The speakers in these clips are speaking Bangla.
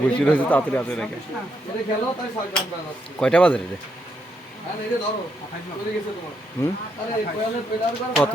বসে রয়েছে তাড়াতাড়ি ব্যান আছে কয়টা বাজে রে? কত?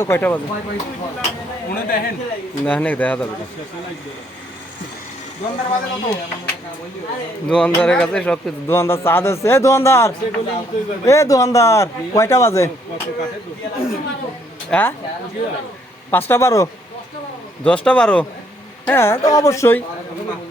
কয়টা বাজে। দেখা যাবে কাছে সব কিছু দোকানদার চা দোকানদার! এ, দোকানদার! কয়টা বাজে? হ্যাঁ? পাঁচটা বারো? দশটা বারো? হ্যাঁ তো অবশ্যই।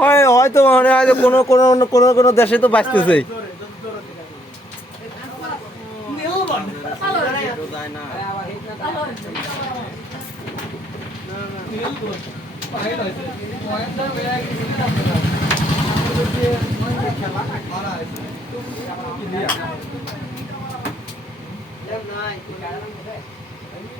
হয়, হয়তো মানে হয়তো কোনো কোনো কোনো কোনো দেশে তো বাঁচতেছে।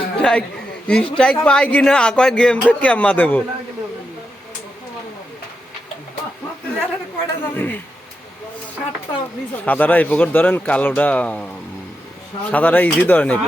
স্ট্রাইক স্ট্রাইক পাই কিনা কয় গেম তো কেমা দেবো? সাদারা এই পুকুর ধরেন, কালোটা সাদারা ইজি ধরেন এই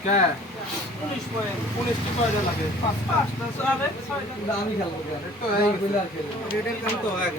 পুকুর আমি খেলব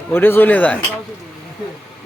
ওইটা চলে যায়।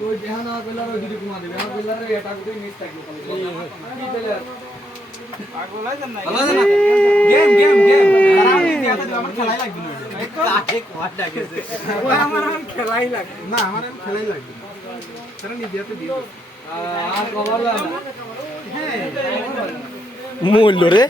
ওই যেহানা পেলার ওই দিবে পেলারের এটা মিস থাকবে কি গেম গেম গেম। তো। আমার খেলাই লাগবে না। আমার খেলাই লাগবে না। তারা নিজে হাতে দিয়ে। আর কমালা মূল্য রে।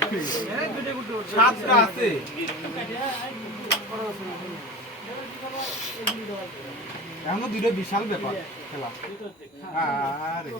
আছে এখনও দুটো বিশাল ব্যাপার খেলা। আরে।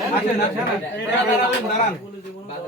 না খেলা দাঁড়ান। দাঁড়ান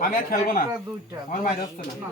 আমি আর খেলব না। আমার মাইর আসছে না।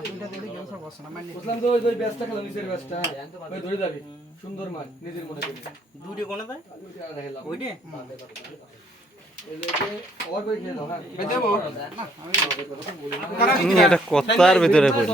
বুঝলাম তো ওই ওই ধরে যাবি সুন্দর মাছ নিজের মনে করে দুটো কোনে দেয়? ওইটা? এটা কথার ভিতরে পড়ল